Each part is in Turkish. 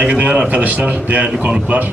Saygıdeğer arkadaşlar, değerli konuklar,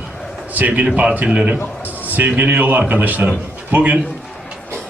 sevgili partililerim, sevgili yol arkadaşlarım. Bugün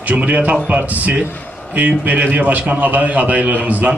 Cumhuriyet Halk Partisi Eyüp Belediye Başkan aday adaylarımızdan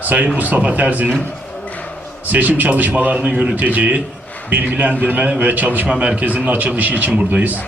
Sayın Mustafa Terzi'nin seçim çalışmalarını yürüteceği bilgilendirme ve çalışma merkezinin açılışı için buradayız.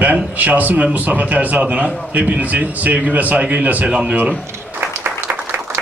Ben şahsım ve Mustafa Terzi adına hepinizi sevgi ve saygıyla selamlıyorum.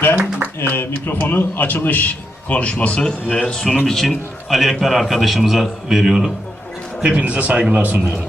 Ben e, mikrofonu açılış konuşması ve sunum için Ali Ekber arkadaşımıza veriyorum. Hepinize saygılar sunuyorum.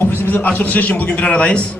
Ofisimizin açılışı için bugün bir aradayız.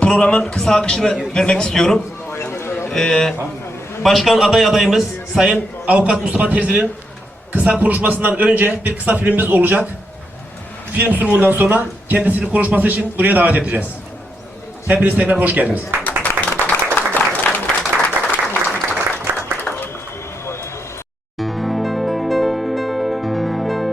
Programın kısa akışını vermek istiyorum. Ee, başkan aday adayımız Sayın Avukat Mustafa Terzi'nin kısa konuşmasından önce bir kısa filmimiz olacak. Film sunumundan sonra kendisini konuşması için buraya davet edeceğiz. Hepiniz tekrar hoş geldiniz.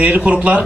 Değerli konuklar,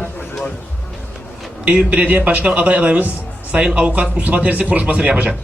Eyüp Belediye Başkan aday adayımız Sayın Avukat Mustafa Terzi konuşmasını yapacak.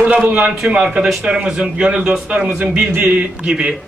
Burada bulunan tüm arkadaşlarımızın, gönül dostlarımızın bildiği gibi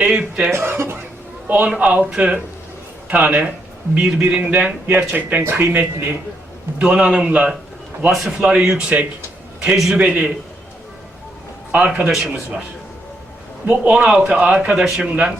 Eyüp'te 16 tane birbirinden gerçekten kıymetli, donanımlı, vasıfları yüksek, tecrübeli arkadaşımız var. Bu 16 arkadaşımdan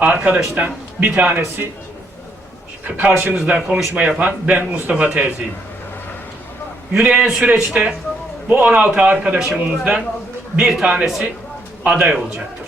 arkadaştan bir tanesi karşınızda konuşma yapan ben Mustafa Terzi'yim. Yürüyen süreçte bu 16 arkadaşımızdan bir tanesi aday olacaktır.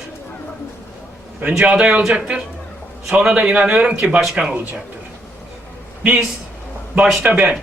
Önce aday olacaktır. Sonra da inanıyorum ki başkan olacaktır. Biz başta ben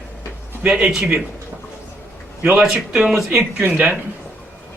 ve ekibim yola çıktığımız ilk günden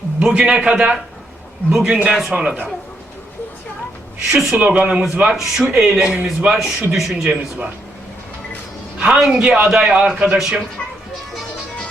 bugüne kadar bugünden sonra da şu sloganımız var, şu eylemimiz var, şu düşüncemiz var. Hangi aday arkadaşım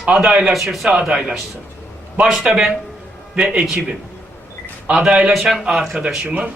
adaylaşırsa adaylaşsın. Başta ben ve ekibim. Adaylaşan arkadaşımın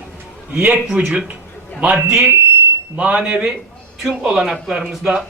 yek vücut, maddi, manevi tüm olanaklarımızla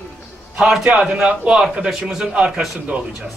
parti adına o arkadaşımızın arkasında olacağız.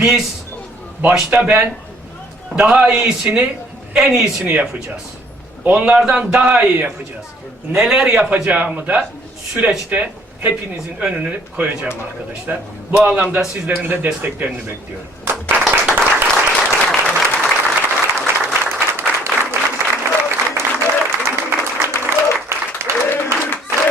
Biz başta ben daha iyisini, en iyisini yapacağız. Onlardan daha iyi yapacağız. Neler yapacağımı da süreçte hepinizin önüne koyacağım arkadaşlar. Bu anlamda sizlerin de desteklerini bekliyorum.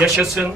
Yaşasın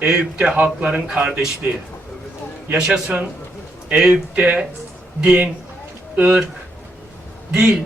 Eyüp'te halkların kardeşliği. Yaşasın Eyüp'te din, ırk, dil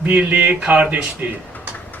birliği, kardeşliği.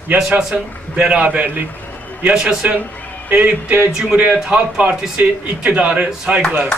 Yaşasın beraberlik. Yaşasın Eyüp'te Cumhuriyet Halk Partisi iktidarı saygılar.